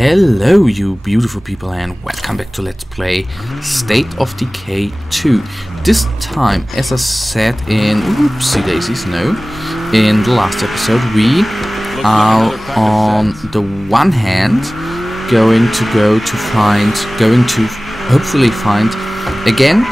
Hello you beautiful people and welcome back to Let's Play State of Decay 2. This time, as I said in oopsie daisies, no, in the last episode, we are on the one hand going to go to find, going to hopefully find again.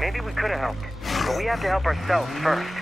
Maybe we could have helped, but we have to help ourselves first.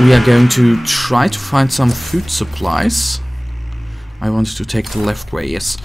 We are going to try to find some food supplies. I wanted to take the left way, yes.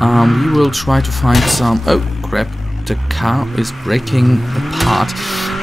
Um, we will try to find some... Oh, crap. The car is breaking apart.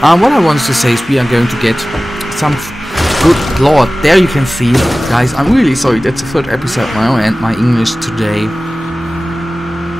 Um, what I wanted to say is we are going to get some... Good lord, there you can see. Guys, I'm really sorry. That's the third episode now and my English today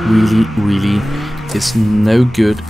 really, really is no good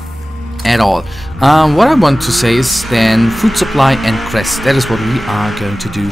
at all. Um, what I want to say is then food supply and crest. That is what we are going to do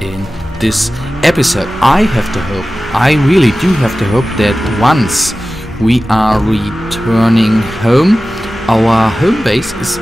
in this episode. I have the hope, I really do have the hope that once we are returning home, our home base is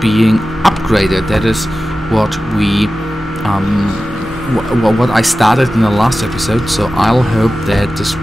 being upgraded. That is what we um, wh what I started in the last episode. So I'll hope that this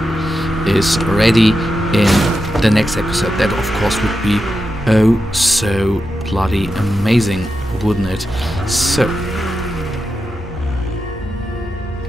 is ready in the next episode. That of course would be Oh, so bloody amazing, wouldn't it? So,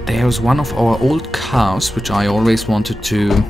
there's one of our old cars, which I always wanted to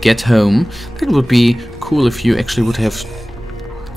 get home. That would be cool if you actually would have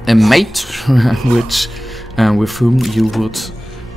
a mate, which uh, with whom you would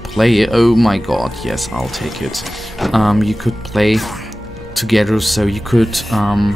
play. Oh my god, yes, I'll take it. Um, you could play together, so you could, um,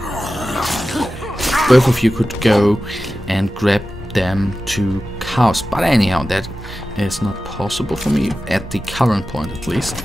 both of you could go and grab them to cows. But anyhow, that is not possible for me at the current point at least.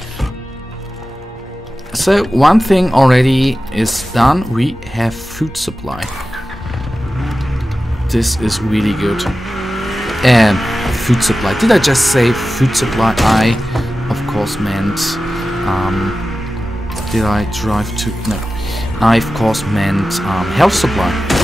So one thing already is done. We have food supply. This is really good. And food supply. Did I just say food supply? I, of course, meant. Um, did I drive to? No. I, of course, meant um, health supply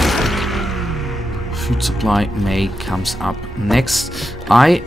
food supply may comes up next. I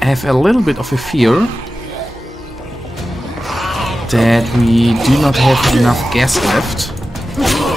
have a little bit of a fear that we do not have enough gas left.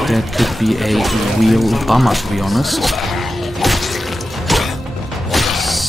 That could be a real bummer to be honest.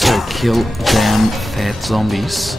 So kill them fat zombies.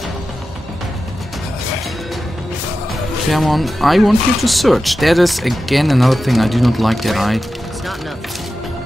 Come on, I want you to search. That is again another thing I do not like that I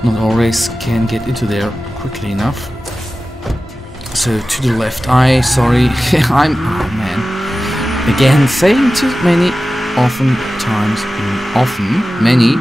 not always can get into there quickly enough. So to the left, I sorry, I'm oh man. Again, saying too many often times, often many.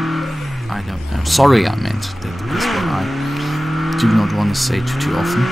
I don't know. Sorry, I meant that is what I do not want to say too too often.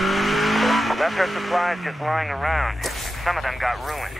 Left our supplies just lying around. Some of them got ruined.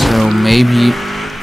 So maybe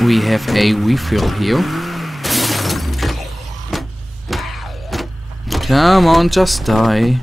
we have a refill here. Come on, just die. You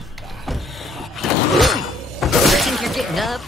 think you're getting up?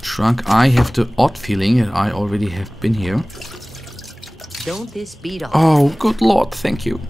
Trunk, I have the odd feeling that I already have been here. Don't this beat off? Oh, good lord, thank you.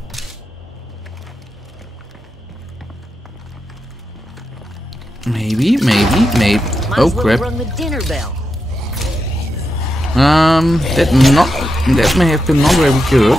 Maybe, maybe, maybe. Might Oh crap. rung the dinner bell. Um, that not that may have been not very good.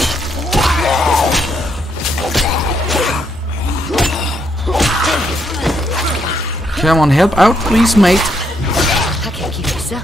Come on, help out, please, mate. I can't keep this up.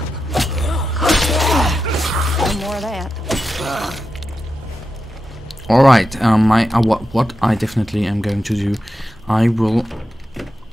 No more of that. All right. Um, my uh, what what I definitely am going to do, I will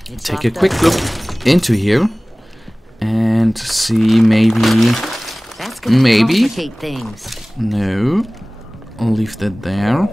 It's take a quick up. look into here and see maybe That's gonna maybe. complicate things. no. I'll leave that there.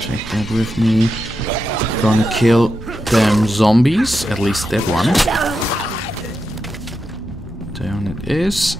Check that with me. Gonna kill them zombies, at least that one. Down it is.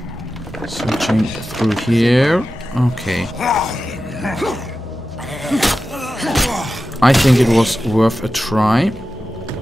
Searching through here. Okay. I think it was worth a try.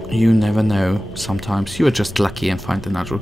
You never know. Sometimes you are just lucky and find another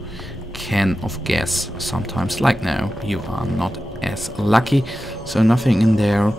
can of gas. Sometimes, like now, you are not as lucky. So nothing in there.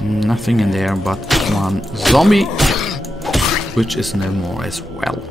Nothing in there but one zombie. which is no more as well.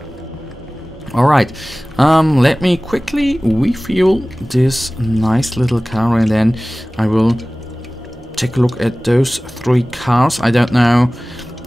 Alright, um, let me quickly refuel this nice little car and then I will take a look at those three cars. I don't know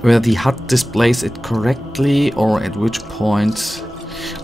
whether the HUD displays it correctly or at which point.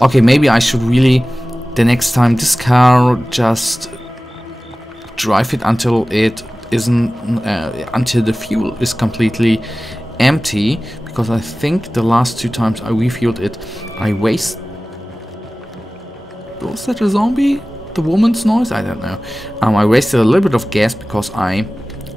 Okay, maybe I should really, the next time this car, just drive it until it isn't, uh, until the fuel is completely empty. Because I think the last two times I refueled it, I waste... Was that a zombie? The woman's noise? I don't know. Um, I wasted a little bit of gas because I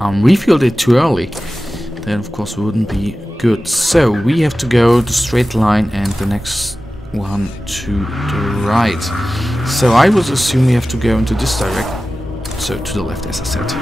um, refueled it too early. then of course wouldn't be good. So we have to go the straight line and the next one to the right. So I would assume we have to go into this direction. So to the left as I said.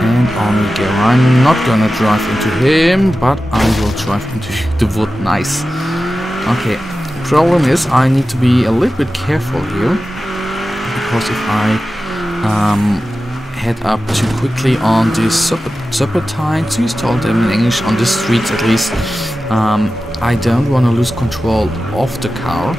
And on we go. I'm not gonna drive into him, but I will drive into the wood. Nice. Okay. Problem is I need to be a little bit careful here. Because if I um, head up too quickly on the serpentine, to install them in English, on the streets at least. Um, I don't want to lose control of the car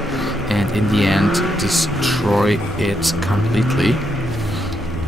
and in the end destroy it completely.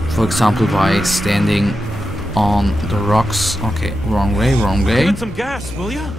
For example, by standing on the rocks. Okay, wrong way, wrong way. Give some gas, will ya?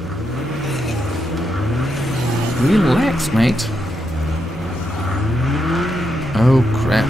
Relax, mate. Oh crap.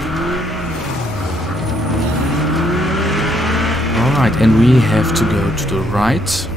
Alright, and we have to go to the right.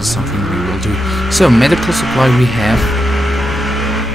Is something we will do. So, medical supply we have.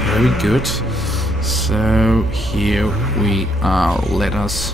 Very good. So, here we are. Let us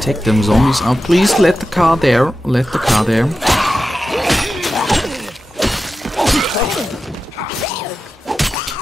take them zombies out. Please let the car there. Let the car there.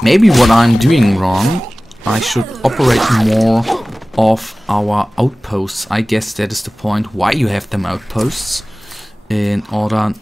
Maybe what I'm doing wrong, I should operate more of our outposts. I guess that is the point why you have them outposts. In order...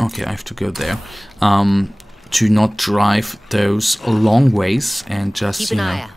Okay, I have to go there. Um, to not drive those long ways and just, Keep you know... eye out.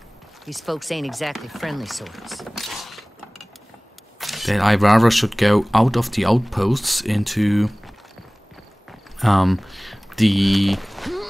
These folks ain't exactly friendly sorts. that I rather should go out of the outposts into um, the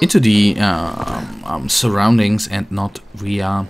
into the um, um, surroundings and not via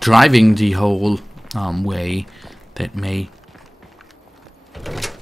driving the whole um, way that may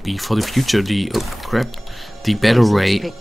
be for the future the oh crap the better way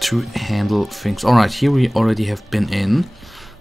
to handle things. Alright, here we already have been in.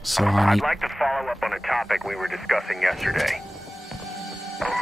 So I I'd like to follow up on a topic we were discussing yesterday.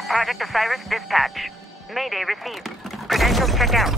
Project Osiris dispatch. Mayday received. Credentials check out.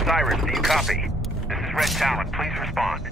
Osiris, do you copy? This is Red Talon. Please respond.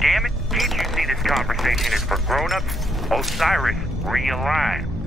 Damn it, can't you see this conversation is for grown-ups? Osiris, realign.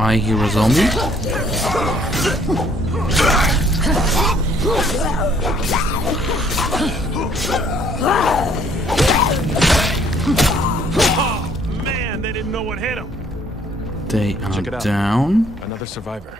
I hear a zombie. Man, they didn't know what hit them. They are Check it out. down. Another survivor.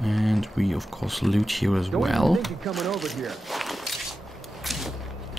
And we of course loot here as well.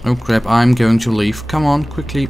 Oh crap, I'm going to leave. Come on, quickly.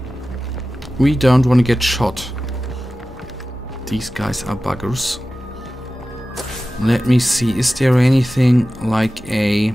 We don't want to get shot. These guys are buggers. Let me see, is there anything like a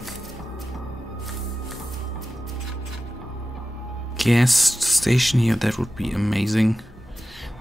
gas station here? That would be amazing.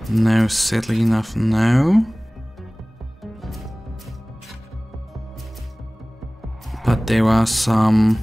No, sadly enough, no. But there are some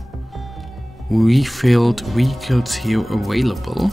refilled vehicles here available.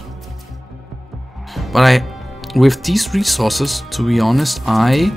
But I, with these resources, to be honest, I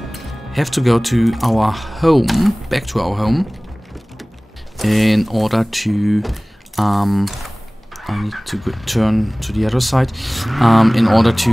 have to go to our home, back to our home, in order to, um, I need to turn to the other side, um, in order to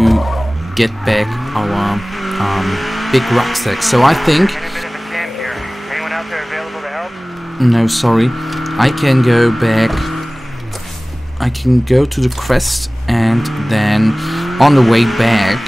get back our um, big rucksack. So I think no, sorry. I can go back. I can go to the crest and then on the way back,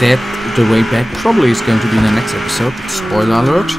that the way back probably is going to be in the next episode. Spoiler alert.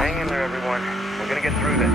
Hang in there, everyone. We're gonna get through this.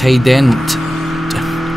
Day 10, t-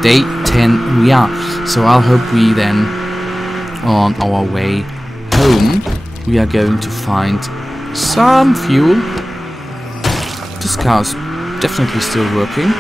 day 10 we are. So I'll hope we then on our way home we are going to find some fuel. This car is definitely still working.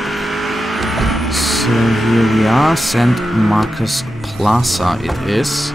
So here we are, St. Marcus Plaza it is.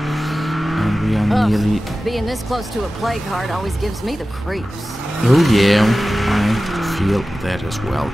And we are Ugh, nearly... Being this close to a plague heart always gives me the creeps. Oh yeah, I feel that as well.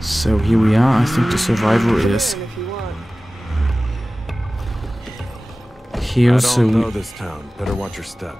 So here we are, I think the survivor is here, I so don't we- know this town. Better watch your step.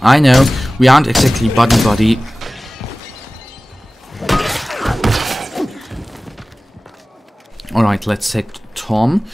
I know, we aren't exactly buddy-buddy. Alright, let's take Tom.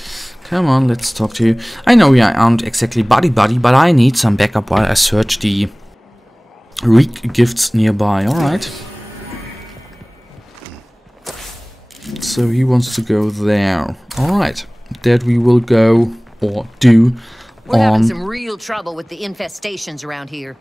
Come on, let's talk to you. I know we aren't exactly buddy-buddy, but I need some backup while I search the Reek gifts nearby. Alright. So he wants to go there. Alright. That we will go, or do, We're having on some real trouble with the infestations around here.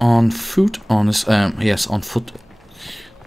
on foot on his um yes on foot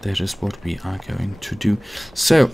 that is what we are going to do so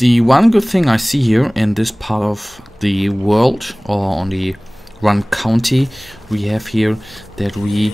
the one good thing i see here in this part of the world or on the run county we have here that we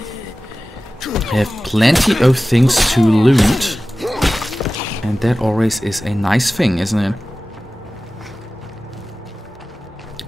have plenty of things to loot and that always is a nice thing isn't it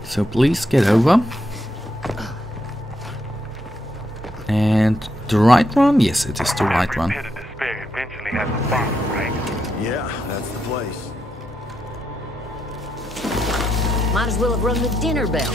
so please get over and the right one? Yes, it is the right one. Might as well have rung the dinner bell.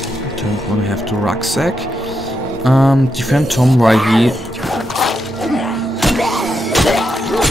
I Don't want to have to rucksack. Um, defend Tom right here.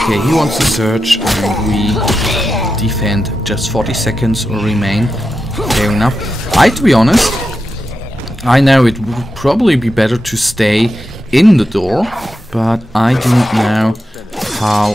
Okay, he wants to search and we defend. Just 40 seconds or remain. Fair enough. I, to be honest, I know it would probably be better to stay in the door, but I don't know how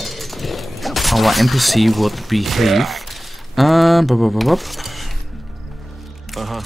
our NPC would behave. Uh, bup, bup, bup, bup. Uh-huh.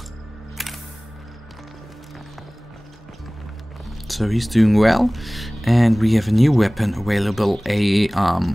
So he's doing well. And we have a new weapon available. A, um...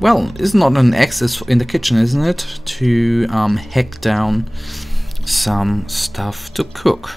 Well, it's not an axe, it's in the kitchen, isn't it? To um, hack down some stuff to cook.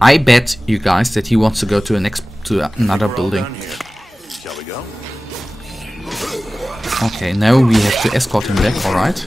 I bet you guys that he wants to go to a next to another building. Shall we go? Okay, now we have to escort him back, alright.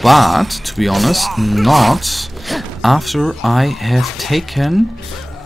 But, to be honest, not after I have taken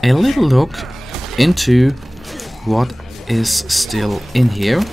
a little look into what is still in here.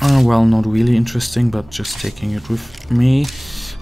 Uh, well, not really interesting, but just taking it with me.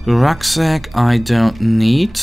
The rucksack I don't need.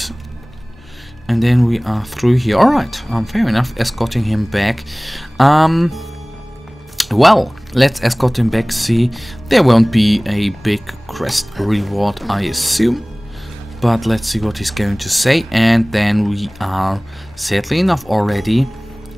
And then we are through here. Alright, um, fair enough, escorting him back. Um, well, let's escort him back, see. There won't be a big crest reward, I assume. But let's see what he's going to say. And then we are, sadly enough, already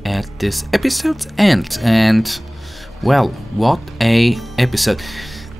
at this episode's end. And, well, what a episode.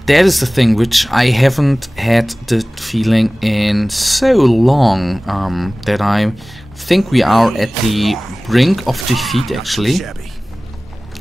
That is the thing which I haven't had the feeling in so long. Um, that I think we are at the brink of defeat, actually.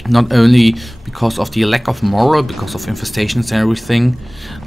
Not only because of the lack of moral, because of infestations and everything,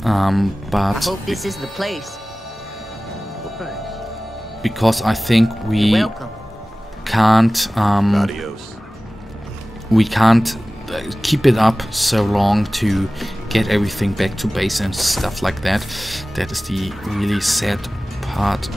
um, I but hope this is the place. because I think we can't um, Adios. we can't uh, keep it up so long to get everything back to base and stuff like that. That is the really sad part.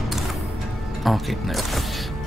Okay, no.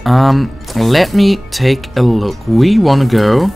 Um, let me take a look. We want to go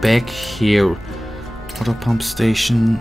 back here. Water pump station.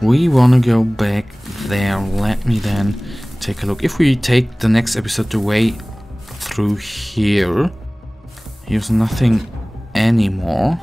We want to go back there. Let me then take a look. If we take the next episode the way through here, here's nothing anymore.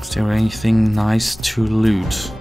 Is there anything nice to loot?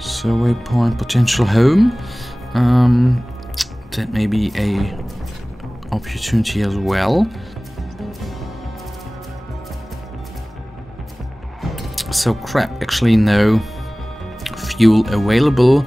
Survey point, potential home. Um, that may be a opportunity as well. So crap, actually no fuel available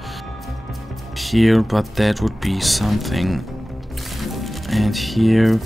here, but that would be something. And here...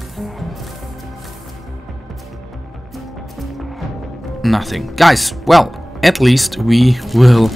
Nothing. Guys, well, at least we will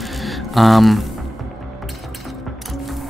um,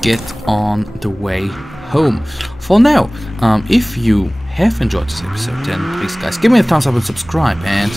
get on the way home. For now, um, if you have enjoyed this episode, then please guys give me a thumbs up and subscribe. And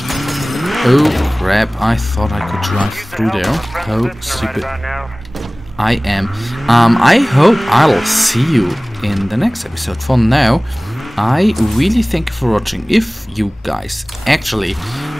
oh crap, I thought I could drive through there. Oh stupid. I am. Um, I hope I'll see you in the next episode. For now, I really thank you for watching. If you guys actually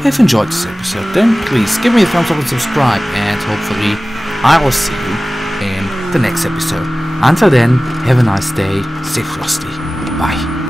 have enjoyed this episode, then please give me a thumbs up and subscribe. And hopefully, I will see you in the next episode. Until then, have a nice day. Stay frosty. Bye.